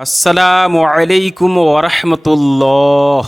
আসসালামু আলাইকুম ওরহমতুল্লাহ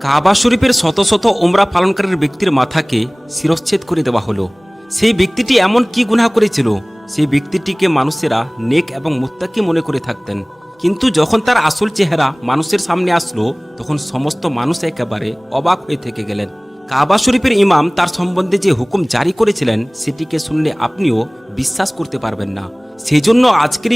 কাবা শরীফের শত শত ওমরা পালনকারীর ব্যক্তির মাথাকে শিরচ্ছেদ করে দেওয়া হলো। সেই ব্যক্তিটি এমন কি গুনাহ করেছিল? সেই ব্যক্তিটিকে মানুষেরা নেক এবং মুত্তাকি মনে করে থাকতেন। কিন্তু যখন তার আসল চেহারা মানুষের সামনে আসলো, তখন সমস্ত মানুষ একেবারে অবাক হয়ে থেকে গেলেন। কাবা শরীফের ইমাম তার সম্বন্ধে যে হুকুম জারি করেছিলেন, সেটিকে শুনলে আপনিও বিশ্বাস করতে পারবেন না। সেই জন্য আজকের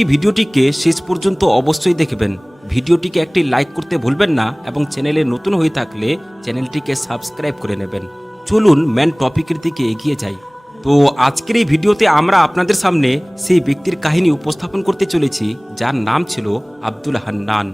এই ভিডিওটিকে শেষ পর্যন্ত অবশ্যই দেখবেন। ভিডিওটিকে একটি লাইক করতে ভুলবেন না এবং চ্যানেলে নতুন হয়ে থাকলে চ্যানেলটিকে সাবস্ক্রাইব করে নেবেন। চলুন ম্যান টপিকের দিকে এগিয়ে যাই। তো আজকের এই ভিডিওতে আমরা আপনাদের সামনে সেই ব্যক্তির কাহিনী উপস্থাপন করতে চলেছি, যার নাম ছিল আব্দুল হান্নান।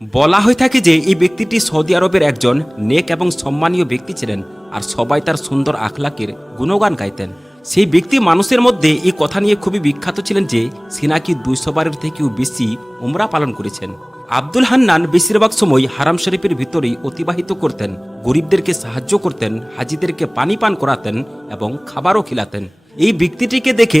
বলা হয়ে থাকে যে এই ব্যক্তিটি সৌদি আরবের একজন নেক এবং সম্মানীয় ব্যক্তি ছিলেন আর সবাই তার সুন্দর আখলাকের গুণগান গাইতেন। সেই ব্যক্তি মানুষের মধ্যে এই কথা নিয়ে খুবই বিখ্যাত ছিলেন যে সে নাকি দুইশো বারের থেকেও বেশি উমরা পালন করেছেন। আব্দুল হান্নান বেশিরভাগ সময় হারাম শরীফের ভিতরেই অতিবাহিত করতেন, গরিবদেরকে সাহায্য করতেন, হাজিদেরকে পানি পান করাতেন এবং খাবারও খিলাতেন। এই ব্যক্তিটিকে দেখে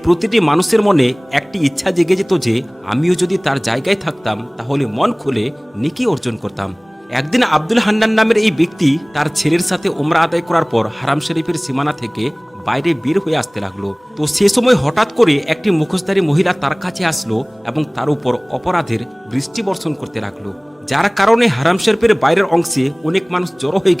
প্রতিটি মানুষের মনে একটি ইচ্ছা জেগে যেত যে আমিও যদি তার জায়গায় থাকতাম, তাহলে মন খুলে নেকি অর্জন করতাম। একদিন আব্দুল হান্নান নামের এই ব্যক্তি তার ছেলের সাথে ওমরা আদায় করার পর হারাম শরীফের সীমানা থেকে বাইরে বের হয়ে আসতে লাগল। তো সে সময় হঠাৎ করে একটি মুখোশধারী মহিলা তার কাছে আসলো এবং তার উপর অপরাধের বৃষ্টি বর্ষণ করতে লাগল। যার কারণে হারাম শরীফের বাইরের অংশে অনেক মানুষ জড়ো হয়ে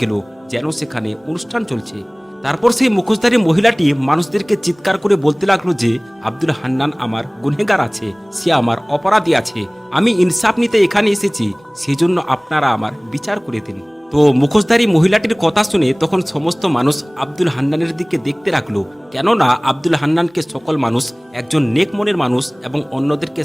গেল, যেন সেখানে অনুষ্ঠান চলছে। তারপর সেই মুখোশধারী মহিলাটি মানুষদেরকে চিৎকার করে বলতে লাগল যে, আব্দুল হান্নান আমার গুনেগার আছে, সে আমার অপরাধী আছে, আমি ইনসাফ নিতে এখানে এসেছি, সেজন্য আপনারা আমার বিচার করে দিন। তো মুখোশধারী মহিলাটির কথা শুনে তখন সমস্ত মানুষ আব্দুল হান্নানের দিকে দেখতে রাখল কেননা আব্দুল হান্নানকে সকল মানুষ, একজন নেক মনের মানুষ এবং অন্যদেরকে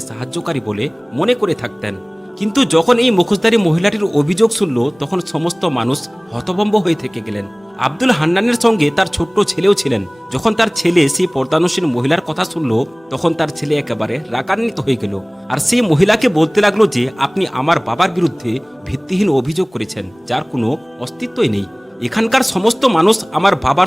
সাহায্যকারী বলে মনে করে থাকতেন। কিন্তু যখন এই মুখোশধারী মহিলাটির অভিযোগ শুনল, তখন সমস্ত মানুষ হতভম্ব হয়ে থেকে গেলেন। আব্দুল হান্নানের সঙ্গে তার ছোট্ট ছেলেও ছিলেন। যখন তার ছেলে সেই পর্দানুসীন মহিলার কথা শুনল, তখন তার ছেলে একেবারে রাগান্বিত হয়ে গেল। আর সেই মহিলাকে বলতে লাগল যে, আপনি আমার বাবার বিরুদ্ধে ভিত্তিহীন অভিযোগ করেছেন, যার কোনো অস্তিত্বই নেই। এখানকার সমস্ত মানুষ আমার বাবার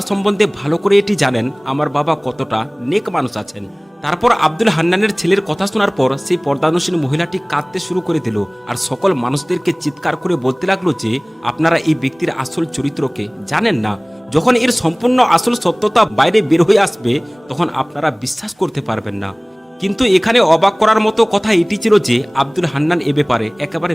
সম্বন্ধে ভালো করে এটি জানেন, আমার বাবা কতটা নেক মানুষ আছেন। তারপর আব্দুল হান্নানের ছেলের কথা শোনার পর সেই পর্দানুসীন মহিলাটি কাঁদতে শুরু করে দিল আর সকল মানুষদেরকে চিৎকার করে বলতে লাগল যে, আপনারা এই ব্যক্তির আসল চরিত্রকে জানেন না। যখন এর সম্পূর্ণ আসল সত্যতা বাইরে বের হয়ে আসবে, তখন আপনারা বিশ্বাস করতে পারবেন না। কিন্তু এখানে অবাক করার মতো কথা এটি ছিল যে আব্দুল হান্নান এ ব্যাপারে একেবারে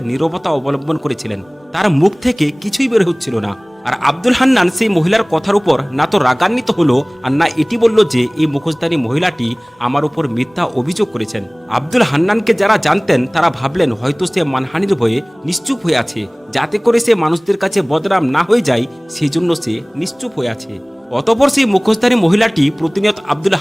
নীরবতা অবলম্বন করেছিলেন। তার মুখ থেকে কিছুই বের হচ্ছিল না। আর আব্দুল হান্নান সেই মহিলার কথার উপর না তো রাগান্বিত হলো, আর না এটি বলল যে এই মুখোশধারী মহিলাটি আমার উপর মিথ্যা অভিযোগ করেছেন। আব্দুল হান্নানকে যারা জানতেন, তারা ভাবলেন হয়তো সে মানহানির ভয়ে নিশ্চুপ হয়ে আছে। যাতে করে সে মানুষদের কাছে বদনাম না হয়ে যায় সেই জন্য সে নিশ্চুপ হয়ে আছে। অতপর সেই মুখোশধারী মহিলাটি প্রতিনিয়ত আব্দুল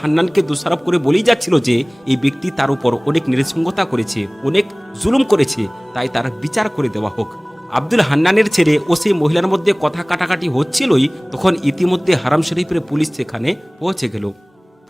হান্নানকে দোষারোপ করে বলেই যাচ্ছিল যে এই ব্যক্তি তার উপর অনেক নিরসঙ্গতা করেছে, অনেক জুলুম করেছে, তাই তার বিচার করে দেওয়া হোক। আব্দুল হান্নানের ছেড়ে ও সেই মহিলার মধ্যে কথা কাটাকাটি হচ্ছিলই, তখন ইতিমধ্যে হারাম শরীফের পুলিশ সেখানে পৌঁছে গেল।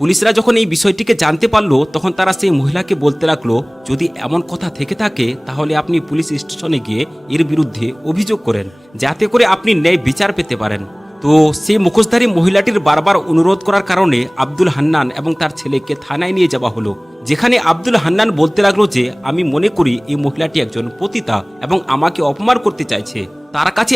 পুলিশরা যখন এই বিষয়টিকে জানতে পারল, তখন তারা সেই মহিলাকে বলতে লাগল, যদি এমন কথা থেকে থাকে, তাহলে আপনি পুলিশ স্টেশনে গিয়ে এর বিরুদ্ধে অভিযোগ করেন, যাতে করে আপনি ন্যায় বিচার পেতে পারেন। তো সেই মুখোশধারী মহিলাটির বারবার অনুরোধ করার কারণে আব্দুল হান্নান এবং তার ছেলেকে থানায় নিয়ে যাওয়া হলো। যেখানে আব্দুল হান্নান বলতে লাগল যে, আমি মনে করি এই মহিলাটি একজন পতিতা এবং আমাকে অপমান করতে চাইছে। তার কাছে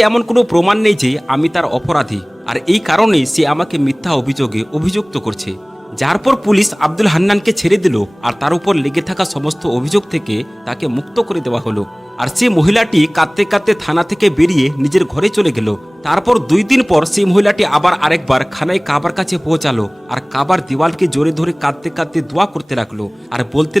এমন কোনো প্রমাণ নেই যে, আমি তার অপরাধী। আর এই কারণেই সে আমাকে মিথ্যা অভিযোগে অভিযুক্ত করছে। যার পর পুলিশ আব্দুল হান্নানকে ছেড়ে দিল আর তার উপর লেগে থাকা সমস্ত অভিযোগ থেকে তাকে মুক্ত করে দেওয়া হলো। আর সেই মহিলাটি কাঁদতে কাঁদতে থানা থেকে বেরিয়ে নিজের ঘরে চলে গেল। তারপর দুই দিন পর সেই মহিলাটি আবার আরেকবার খানায় কাবার কাছে পৌঁছালো আর কাবার দেওয়ালকে জোরে ধরে কাঁদতে কাঁদতে দোয়া করতে লাগল। আর বলতে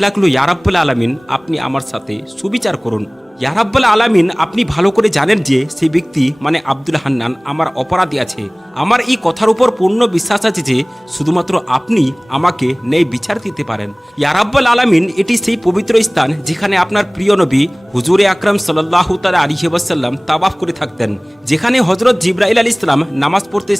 লাগল ইয়ারাব্বুল আলামিন, আপনি আমার সাথে সুবিচার করুন। ইয়ারাব্বুল আলামিন, আপনি ভালো করে জানেন যে সেই ব্যক্তি মানে আব্দুল হান্নান, আমার অপরাধী আছে। আমার এই কথার উপর পূর্ণ বিশ্বাস আছে যে শুধুমাত্র আপনি আমাকে ন্যায় বিচার দিতে পারেন। ইয়ারাব্বাল আলামিন, এটি সেই পবিত্র স্থান যেখানে আপনার প্রিয় নবী হুজুরে আকরাম সাল্লাহ তালা আলী ওয়াসাল্লাম তাবাফ করে থাকতেন, যেখানে হজরত জিব্রাইল আল ইসলাম নামাজ পড়তে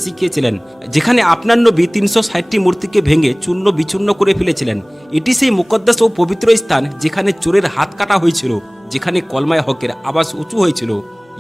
শিখিয়েছিলেন, যেখানে আপনার নবী তিনশো ষাটটি মূর্তিকে ভেঙে চূর্ণ বিচূর্ণ করে ফেলেছিলেন। এটি সেই মুকদ্দাস ও পবিত্র স্থান যেখানে চোরের হাত কাটা হয়েছিল। যেখানে কলমায় হকের আবাস উঁচু হয়েছিল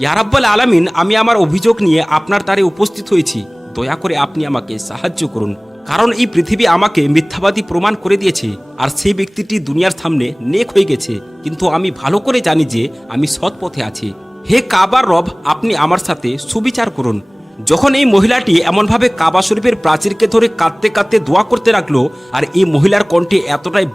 ইয়ারাব্বাল আলামিন, আমি আমার অভিযোগ নিয়ে আপনার তারে উপস্থিত হয়েছি। দয়া করে আপনি আমাকে সাহায্য করুন, কারণ এই পৃথিবী আমাকে মিথ্যাবাদী প্রমাণ করে দিয়েছে, আর সেই ব্যক্তিটি দুনিয়ার সামনে নেক হয়ে গেছে। কিন্তু আমি ভালো করে জানি যে আমি সৎ পথে আছি। হে কাবার রব, আপনি আমার সাথে সুবিচার করুন যখন এই মহিলাটি এমনভাবে কাবা শরীফের প্রাচীরকে ধরে কাঁদতে কাঁদতে দোয়া করতে লাগল, আর এই মহিলার কণ্ঠে এতটাই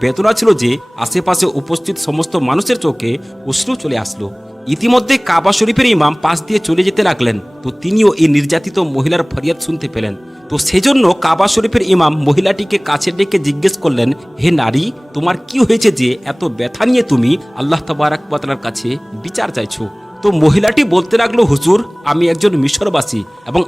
বেদনা ছিল যে আশেপাশে উপস্থিত সমস্ত মানুষের চোখে অশ্রু চলে আসলো। ইতিমধ্যে কাবা শরীফের ইমাম পাশ দিয়ে চলে যেতে লাগলেন, তো তিনিও এই নির্যাতিত মহিলার ফরিয়াদ শুনতে পেলেন। তো সেজন্য কাবা শরীফের ইমাম মহিলাটিকে কাছে ডেকে জিজ্ঞেস করলেন, হে নারী, তোমার কি হয়েছে যে এত ব্যথা নিয়ে তুমি আল্লাহ তাবারাকার কাছে বিচার চাইছো? তো মহিলাটি বলতে লাগল, হুজুর, আমি একজন মিশরবাসী এবং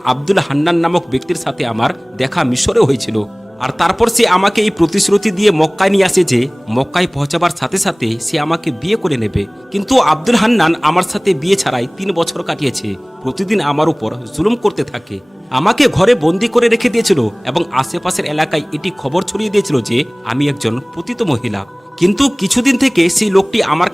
আব্দুল হান্নান নামক ব্যক্তির সাথে আমার দেখা মিশরে হয়েছিল। আর তারপর সে আমাকে এই প্রতিশ্রুতি দিয়ে মক্কায় নিয়ে আসে যে, মক্কায় পৌঁছাবার সাথে সাথে সে আমাকে বিয়ে করে নেবে। কিন্তু আব্দুল হান্নান আমার সাথে বিয়ে ছাড়াই তিন বছর কাটিয়েছে। প্রতিদিন আমার উপর জুলুম করতে থাকে। আমাকে ঘরে বন্দি করে রেখে দিয়েছিল এবং আশেপাশের এলাকায় এটি খবর ছড়িয়ে দিয়েছিল যে, আমি একজন পতিত মহিলা। কিন্তু কিছুদিন থেকে সেই লোকটি আমার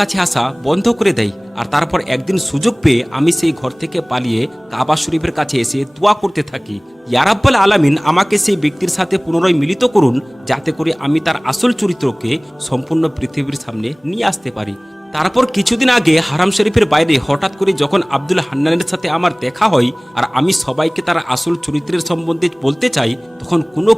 কাছে আসা বন্ধ করে দেয় আর তারপর একদিন সুযোগ পেয়ে আমি সেই ঘর থেকে পালিয়ে কাবা শরীফের কাছে এসে দোয়া করতে থাকি। ইয়ারাব্বাল আলামিন আমাকে সেই ব্যক্তির সাথে পুনরায় মিলিত করুন, যাতে করে আমি তার আসল চরিত্রকে সম্পূর্ণ পৃথিবীর সামনে নিয়ে আসতে পারি। তারপর কিছুদিন আগে হারাম শরীফের বাইরে হঠাৎ করে যখন আব্দুল হান্নানের সাথে আমার দেখা হয় আর আমি সবাইকে তার আসল চরিত্রের সম্বন্ধে বলতে চাই, তখন কোনো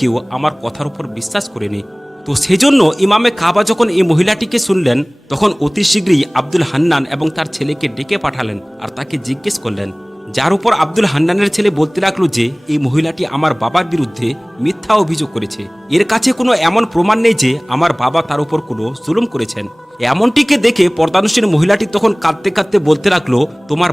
কেউ আমার কথার উপর বিশ্বাস করেনি। তো সেজন্য ইমামে কাবা যখন এই মহিলাটিকে শুনলেন, তখন অতি শীঘ্রই আব্দুল হান্নান এবং তার ছেলেকে ডেকে পাঠালেন আর তাকে জিজ্ঞেস করলেন, যার উপর আব্দুল হান্নানের ছেলে বলতে লাগল যে, এই মহিলাটি আমার বাবার বিরুদ্ধে মিথ্যা অভিযোগ করেছে। এর কাছে কোনো এমন প্রমাণ নেই যে, আমার বাবা তার উপর কোনো জুলুম করেছেন। এমনটিকে দেখে পর্দানুসীন মহিলাটি তখন কাঁদতে কাঁদতে বলতে লাগল, তোমার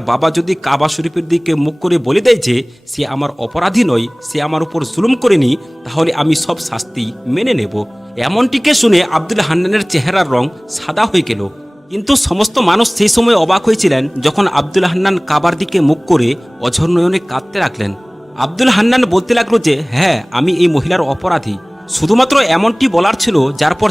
বাবা যদি কাবা শরীফের দিকে মুখ করে বলে দেয় যে, সে আমার অপরাধী নয়, সে আমার উপর জুলুম করেনি, তাহলে আমি সব শাস্তি মেনে নেব। এমনটিকে শুনে আব্দুল হান্নানের চেহারার রং সাদা হয়ে গেল। কিন্তু সমস্ত মানুষ সেই সময় অবাক হয়েছিলেন যখন আব্দুল হান্নান কাবার দিকে মুখ করে অঝর নয়নে কাঁদতে রাখলেন আব্দুল হান্নান বলতে লাগল যে হ্যাঁ আমি এই মহিলার অপরাধী। শুধুমাত্র এমনটি বলার ছিল, যার পর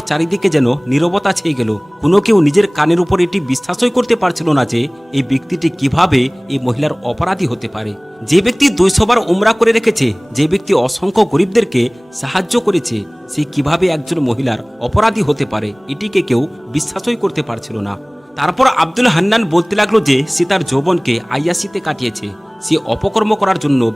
চারিদিকে যেন নীরবতা ছেয়ে গেল। কোনো কেউ নিজের কানের উপর এটি বিশ্বাসই করতে পারছিল না যে, এই ব্যক্তিটি কীভাবে এই মহিলার অপরাধী হতে পারে। যে ব্যক্তি দুইশোবার উমরা করে রেখেছে, যে ব্যক্তি অসংখ্য গরিবদেরকে সাহায্য করেছে, সে কীভাবে একজন মহিলার অপরাধী হতে পারে, এটিকে কেউ বিশ্বাসই করতে পারছিল না। তারপর আব্দুল হান্নান বলতে লাগল যে, সে তার যৌবনকে আইয়াসিতে কাটিয়েছে। সে অপকর্ম করার জন্য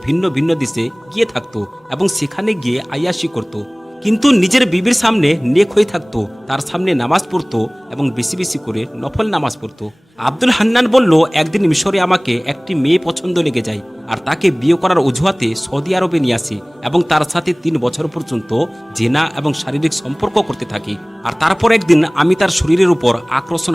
ভিন্ন ভিন্ন দেশে গিয়ে থাকতো এবং সেখানে গিয়ে আইয়াসি করত। কিন্তু নিজের বিবির সামনে নেক হয়ে থাকতো, তার সামনে নামাজ পড়তো এবং বেশি বেশি করে নফল নামাজ পড়তো। আব্দুল হান্নান বলল, একদিন মিশরে আমাকে একটি মেয়ে পছন্দ লেগে যায় আর তাকে বিয়ে করার অজুহাতে সৌদি আরবে নিয়ে আসি এবং তার সাথে তিন বছর পর্যন্ত জেনা এবং শারীরিক সম্পর্ক করতে থাকি। আর তারপর একদিন আমি তার শরীরের উপর আকর্ষণ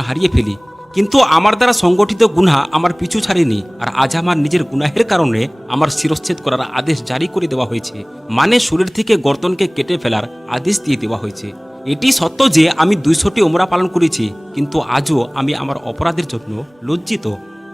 হারিয়ে ফেলি। কিন্তু আমার দ্বারা সংগঠিত গুনাহ আমার পিছু ছাড়েনি, আর আজ আমার নিজের গুনাহের কারণে আমার শিরচ্ছেদ করার আদেশ জারি করে দেওয়া হয়েছে মানে শরীর থেকে গর্তনকে কেটে ফেলার আদেশ দিয়ে দেওয়া হয়েছে। এটি সত্য যে আমি দুইশোটি ওমরা পালন করেছি, কিন্তু আজও আমি আমার অপরাধের জন্য লজ্জিত।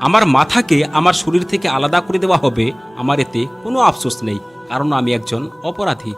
আমার মাথাকে আমার শরীর থেকে আলাদা করে দেওয়া হবে, আমার এতে কোনো আফসোস নেই, কারণ আমি একজন অপরাধী।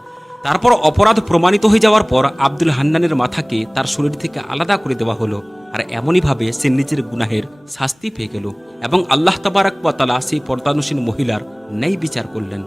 তারপর অপরাধ প্রমাণিত হয়ে যাওয়ার পর আব্দুল হান্নানের মাথাকে তার শরীর থেকে আলাদা করে দেওয়া হলো। আর এমনইভাবে সে নিজের গুনাহের শাস্তি পেয়ে গেল এবং আল্লাহ তাবারাকালা সেই পর্দানুসীন মহিলার ন্যায় বিচার করলেন।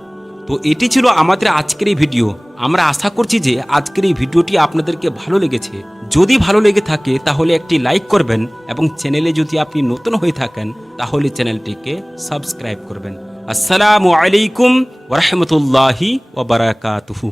তো এটি ছিল আমাদের আজকের এই ভিডিও। আমরা আশা করছি যে আজকের এই ভিডিওটি আপনাদেরকে ভালো লেগেছে। যদি ভালো লেগে থাকে তাহলে একটি লাইক করবেন এবং চ্যানেলে যদি আপনি নতুন হয়ে থাকেন তাহলে চ্যানেলটিকে সাবস্ক্রাইব করবেন। আসসালামু আলাইকুম ওরহমতুল্লাহি ওবরাকাতুহু